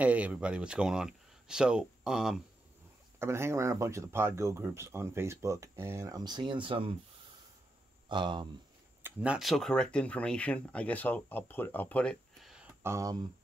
Hey everybody, what's going on? So, um, I've been hanging around a bunch of the Podgo groups on Facebook, and I'm seeing some um, not so correct information. I guess I'll I'll put I'll put it. Um,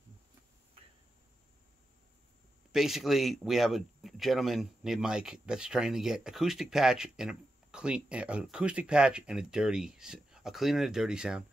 basically, we have a gentleman named Mike that's trying to get acoustic patch and a clean acoustic patch and a dirty a clean and a dirty sound.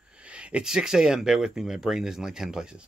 It's 6 a.m. Bear with me, my brain is in like 10 places.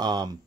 Um,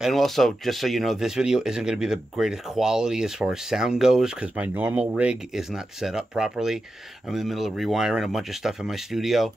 and also, just so you know, this video isn't going to be the greatest quality as far as sound goes because my normal rig is not set up properly. I'm in the middle of rewiring a bunch of stuff in my studio.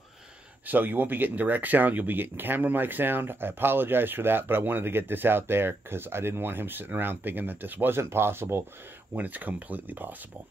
So you won't be getting direct sound. You'll be getting camera mic sound. I apologize for that, but I wanted to get this out there because I didn't want him sitting around thinking that this wasn't possible when it's completely possible.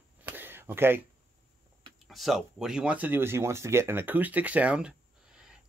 Okay? So what he wants to do is he wants to get an acoustic sound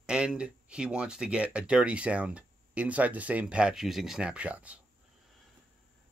and he wants to get a dirty sound inside the same patch using snapshots.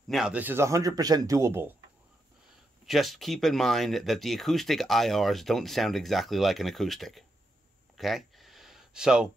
Now, this is 100% doable. Just keep in mind that the acoustic IRs don't sound exactly like an acoustic. Okay? So,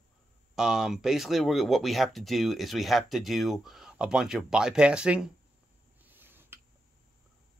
um, basically, what we have to do is we have to do a bunch of bypassing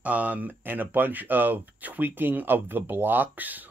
um, and a bunch of tweaking of the blocks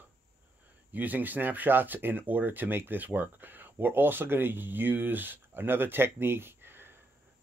using snapshots in order to make this work. We're also going to use another technique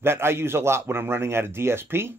that I use a lot when I'm running out of DSP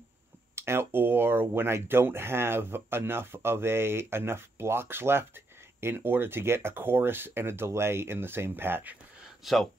uh, or when I don't have enough of a enough blocks left in order to get a chorus and a delay in the same patch. So,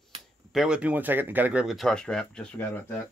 bear with me one second. I got to grab a guitar strap. Just forgot about that.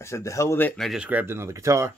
I said the hell with it, and I just grabbed another guitar.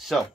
So,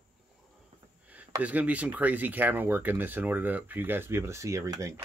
there's going to be some crazy camera work in this in order to, for you guys to be able to see everything.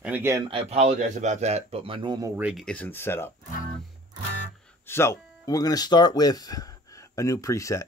And again, I apologize about that, but my normal rig isn't set up. So, we're going to start with a new preset,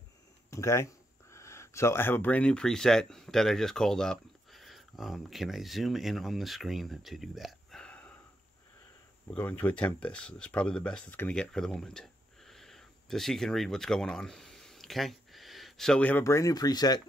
okay? So, I have a brand new preset that I just called up. Um, can I zoom in on the screen to do that? We're going to attempt this. It's probably the best it's going to get for the moment. Just so you can read what's going on, okay? So we have a brand new preset.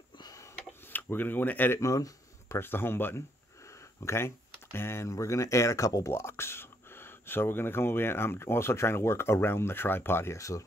We're going to go into edit mode, press the home button, okay? And we're going to add a couple blocks. So we're going to come over here. I'm also trying to work around the tripod here. So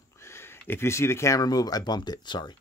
if you see the camera move, I bumped it. Sorry.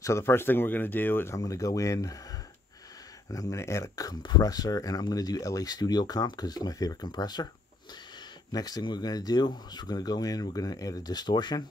So the first thing we're going to do is I'm going to go in and I'm going to add a compressor and I'm going to do LA Studio Comp because it's my favorite compressor. Next thing we're going to do is we're going to go in, we're going to add a distortion.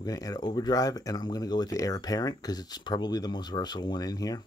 We're going to add an overdrive, and I'm going to go with the Heir Apparent because it's probably the most versatile one in here.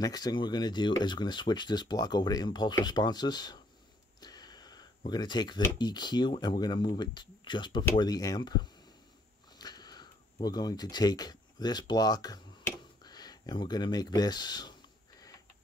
Next thing we're going to do is we're going to switch this block over to impulse responses. We're going to take the EQ and we're going to move it just before the amp. We're going to take this block and we're going to make this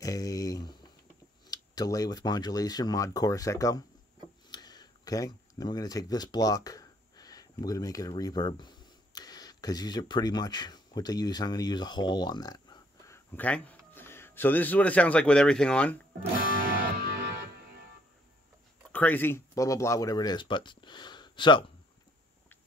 a delay with modulation, mod chorus echo. Okay, then we're going to take this block and we're going to make it a reverb because these are pretty much what they use. I'm going to use a hole on that. Okay? So this is what it sounds like with everything on. Crazy, blah, blah, blah, whatever it is. But, so,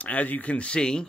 as you can see,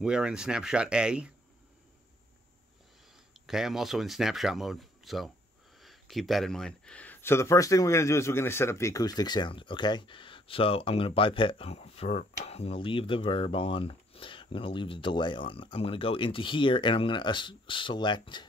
we are in snapshot A. Okay, I'm also in snapshot mode, so keep that in mind. So the first thing we're going to do is we're going to set up the acoustic sound, okay? So I'm going to bypass, for, I'm going to leave the verb on. I'm going to leave the delay on. I'm going to go into here and I'm going to select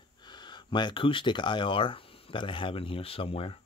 my acoustic IR that I have in here somewhere.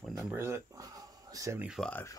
What number is it? 75.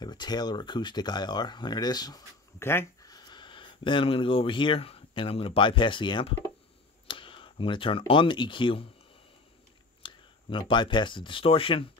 I have a Taylor acoustic IR. There it is. Okay. Then I'm going to go over here and I'm going to bypass the amp. I'm going to turn on the EQ. I'm going to bypass the distortion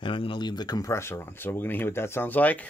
and I'm going to leave the compressor on. So we're going to hear what that sounds like.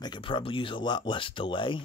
I could probably use a lot less delay.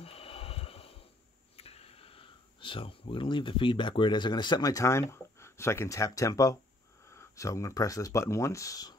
So we're going to leave the feedback where it is. I'm going to set my time so I can tap tempo. So I'm going to press this button once.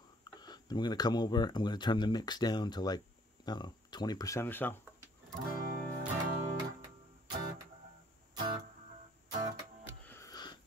Then we're going to come over. I'm going to turn the mix down to like, I don't know, 20% or so.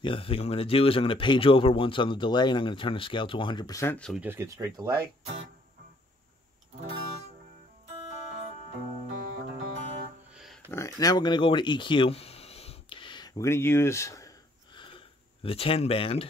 The other thing I'm going to do is I'm going to page over once on the delay and I'm going to turn the scale to 100% so we just get straight delay. All right, now we're going to go over to EQ. We're going to use the 10 band.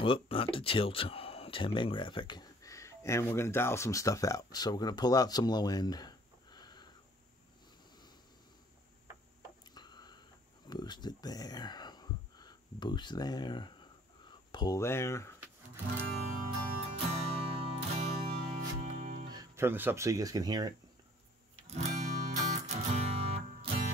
Whoop, not the tilt. 10 band graphic. And we're going to dial some stuff out. So we're going to pull out some low end. Boost it there. Boost there. Pull there. turn this up so you guys can hear it.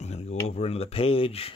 I'm going to go over into the page.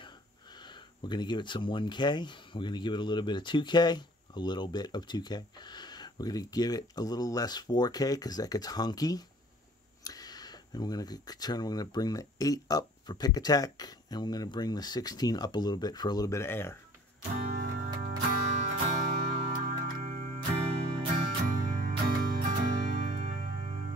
We're going to give it some 1K. We're going to give it a little bit of 2K, a little bit of 2K. We're going to give it a little less 4K because that gets hunky. And we're going to turn, we're going to bring the 8 up for pick attack, and we're going to bring the 16 up a little bit for a little bit of air.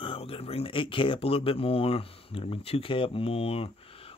Uh, we're going to bring the 8K up a little bit more. I'm going to bring 2K up more.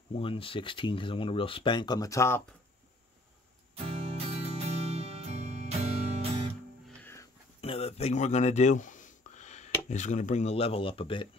116 because I want a real spank on the top. Another thing we're going to do is we're going to bring the level up a bit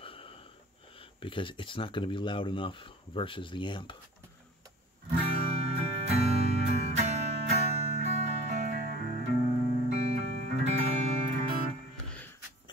because it's not going to be loud enough versus the amp.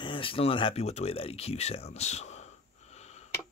Eh, still not happy with the way that EQ sounds. I'm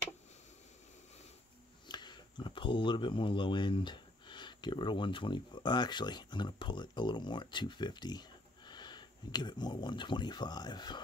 going to pull a little bit more low end, get rid of 120. Actually, I'm going to pull it a little more at 250 and give it more 125.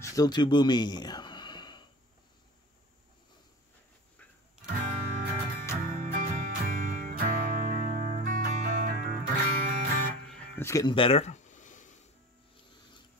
Still too boomy. It's getting better.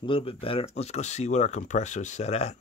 A little bit better. Let's go see what our compressor is set at.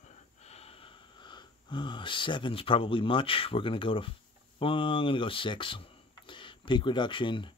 Uh, seven's probably much. We're going to go to, well, I'm going to go six. Peak reduction.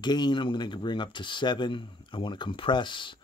Gain, I'm going to bring up to seven. I want to compress.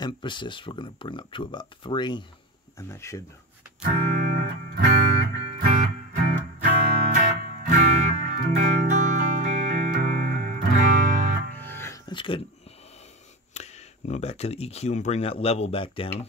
Emphasis, we're going to bring up to about three. And that should... That's good. Go back to the EQ and bring that level back down.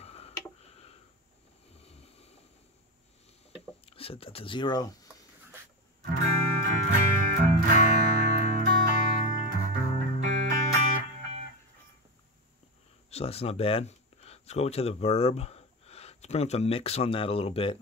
Set that to zero. So that's not bad. Let's go over to the verb. Let's bring up the mix on that a little bit.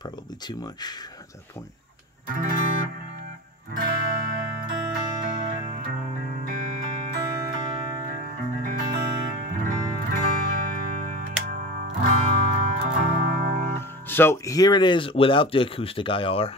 Probably too much at that point. So here it is without the acoustic IR.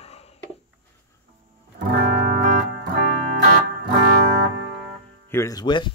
Here it is with.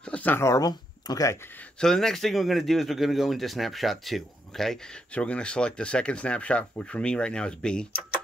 So that's not horrible. Okay, so the next thing we're going to do is we're going to go into snapshot 2. Okay, so we're going to select the second snapshot, which for me right now is B. I'm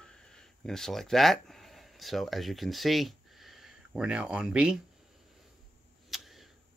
going to select that. So as you can see, we're now on B.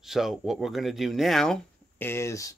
So what we're going to do now is,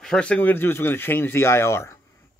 first thing we're going to do is we're going to change the IR.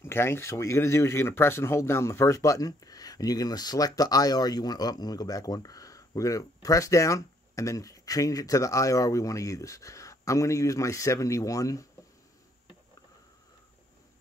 Okay, so what you're going to do is you're going to press and hold down the first button, and you're going to select the IR you want. Oh, let me go back one. We're going to press down, and then change it to the IR we want to use. I'm going to use my 71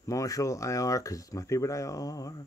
Marshall IR because it's my favorite IR.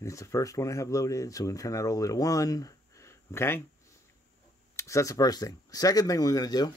And it's the first one I have loaded. So we're going to turn that all the way to 1. Okay? So that's the first thing. Second thing we're going to do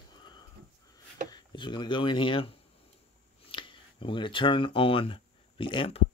is we're going to go in here and we're going to turn on the amp.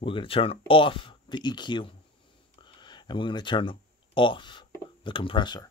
We're going to turn off the EQ. And we're going to turn off the compressor.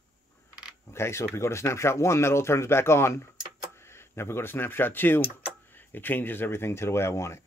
Okay, so if we go to snapshot one, that all turns back on. Now if we go to snapshot 2, it changes everything to the way I want it.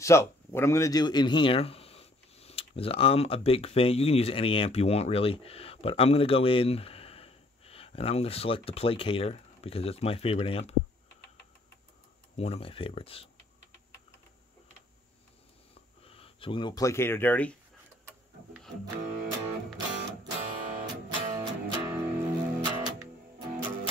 So, what I'm going to do in here is I'm a big fan. You can use any amp you want, really. But I'm going to go in and I'm going to select the Placater because it's my favorite amp. One of my favorites. So we're going to Placater dirty.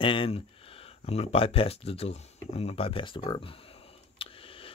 And I'm going to bypass the I'm going to bypass the verb.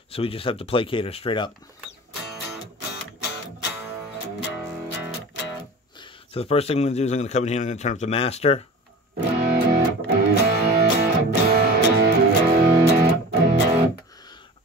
So we just have to Placater straight up. So the first thing I'm going to do is I'm going to come in here and I'm going to turn up the master.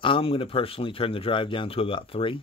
I'm going to personally turn the drive down to about 3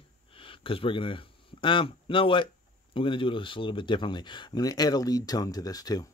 because we're going to, um, know what? We're going to do this a little bit differently. I'm going to add a lead tone to this too.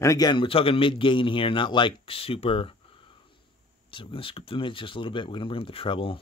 And again, we're talking mid gain here, not like super. So we're going to scoop the mids just a little bit. We're going to bring up the treble.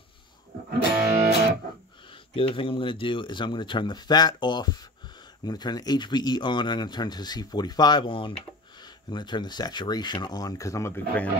The other thing I'm going to do is I'm going to turn the fat off. I'm going to turn the HBE on. I'm going to turn to C45 on. I'm going to turn the saturation on because I'm a big fan.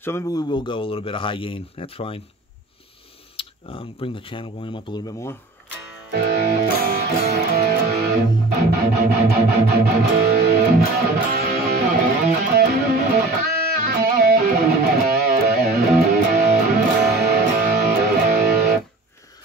So maybe we will go a little bit of high gain. That's fine. Um, bring the channel volume up a little bit more.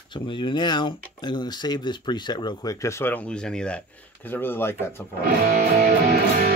So I'm going to do now, I'm going to save this preset real quick just so I don't lose any of that because I really like that so far.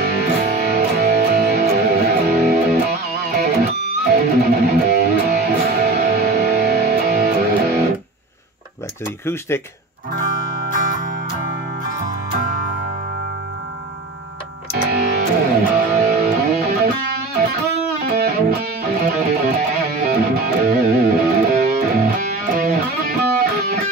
To the acoustic.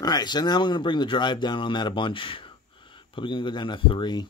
All right, so now I'm going to bring the drive down on that a bunch. Probably going to go down to three.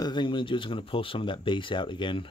Other thing I'm going to do is I'm going to pull some of that bass out again.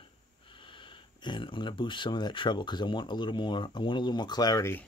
And I'm going to boost some of that treble because I want a little more, I want a little more clarity.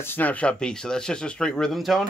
That's Snapshot B. So that's just a straight rhythm tone.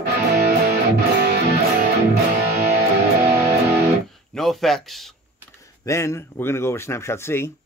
No effects. Then we're going to go over Snapshot C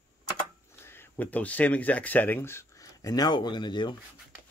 with those same exact settings. And now what we're going to do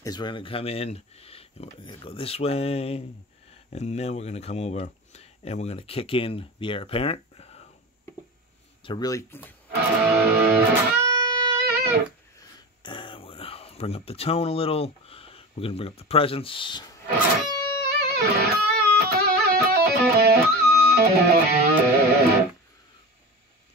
is we're going to come in, we're going to go this way, and then we're going to come over and we're going to kick in the heir apparent to really... And we're going to bring up the tone a little. We're going to bring up the presence. A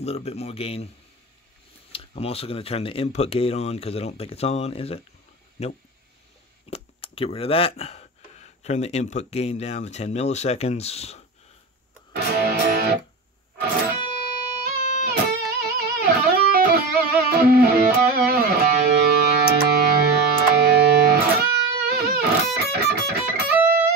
little bit more gain. I'm also going to turn the input gate on because I don't think it's on, is it? Nope. Get rid of that. Turn the input gain down to 10 milliseconds.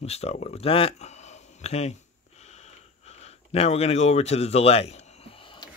We'll start with that. Okay. Now we're going to go over to the delay.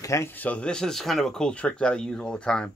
Okay, so this is kind of a cool trick that I use all the time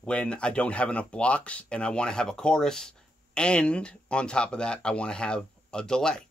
when I don't have enough blocks and I want to have a chorus and on top of that I want to have a delay.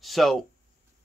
So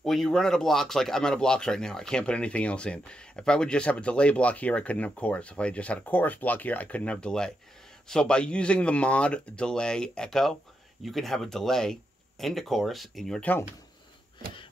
when you run out of blocks, like I'm out of blocks right now, I can't put anything else in. If I would just have a delay block here, I couldn't have chorus. If I just had a chorus block here, I couldn't have delay. So by using the mod delay echo, you can have a delay and a chorus in your tone.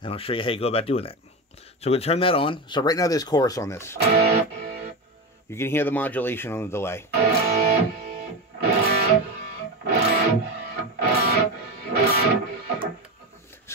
And I'll show you how you go about doing that. So to turn that on. So right now there's chorus on this. You can hear the modulation on the delay.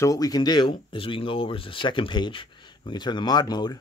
So what we can do is we can go over to the second page. We can turn the mod mode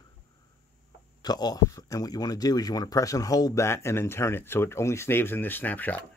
to off. And what you want to do is you want to press and hold that and then turn it so it only stays in this snapshot.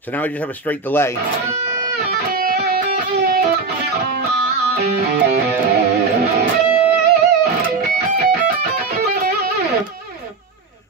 So now I just have a straight delay.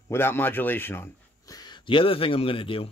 Without modulation on. The other thing I'm going to do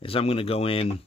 is I'm going to go in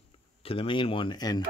to the main one and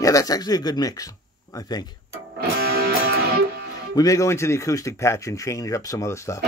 yeah that's actually a good mix I think. We may go into the acoustic patch and change up some other stuff.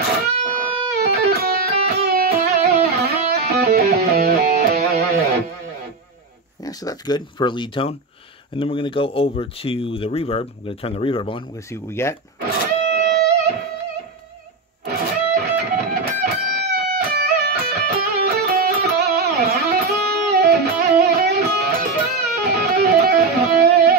Yeah so that's good for a lead tone. And then we're going to go over to the reverb. We're going to turn the reverb on. We're going to see what we get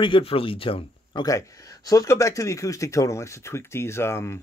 pretty good for lead tone. Okay, so let's go back to the acoustic tone let's tweak these um,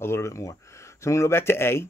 a little bit more. So I'm going to go back to A,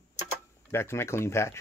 back to my clean patch.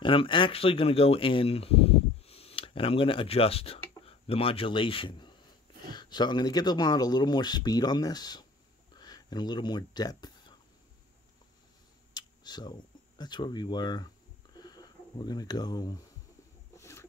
And I'm actually going to go in and I'm going to adjust the modulation. So I'm going to give the mod a little more speed on this and a little more depth. So that's where we were we're going to go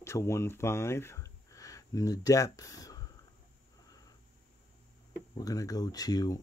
to 1.5. And the depth, we're going to go to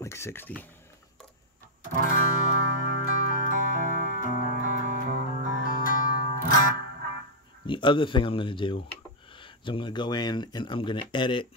like 60. The other thing I'm going to do is I'm going to go in and I'm going to edit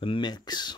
the mix.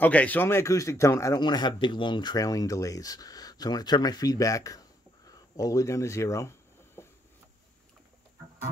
Okay, so on my acoustic tone, I don't want to have big, long, trailing delays. So I'm going to turn my feedback all the way down to zero. And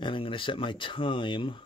I'm going to set my time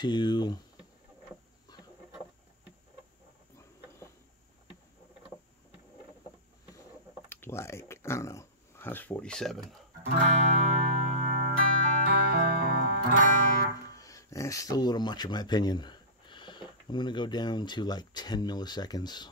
to like, I don't know, how's 47? That's still a little much in my opinion. I'm going to go down to like 10 milliseconds.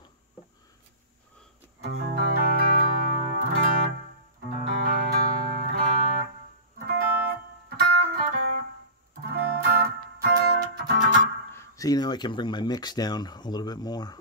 See, now I can bring my mix down a little bit more.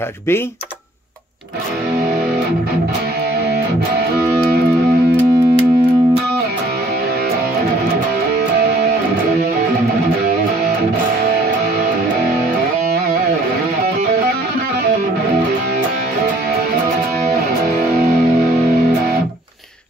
Patch B.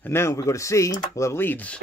And now if we go to C, we'll have leads.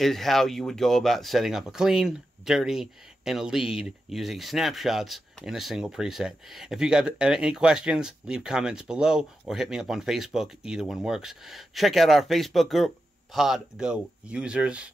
Is how you would go about setting up a clean, dirty, and a lead using snapshots in a single preset. If you got any questions, leave comments below or hit me up on Facebook. Either one works. Check out our Facebook group, PodGo Users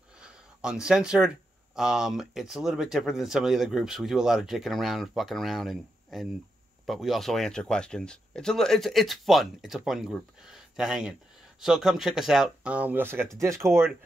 Uncensored. Um, it's a little bit different than some of the other groups. We do a lot of jicking around and fucking around, and and but we also answer questions. It's a it's it's fun. It's a fun group to hang in. So come check us out. Um, we also got the Discord,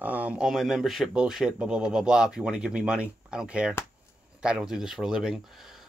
um, all my membership bullshit, blah blah blah blah blah. If you want to give me money, I don't care. I don't do this for a living.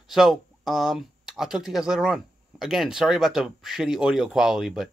So um, I'll talk to you guys later on. Again, sorry about the shitty audio quality, but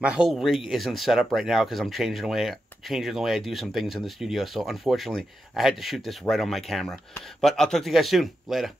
my whole rig isn't set up right now because I'm changing the way changing the way I do some things in the studio. So unfortunately, I had to shoot this right on my camera. But I'll talk to you guys soon. Later.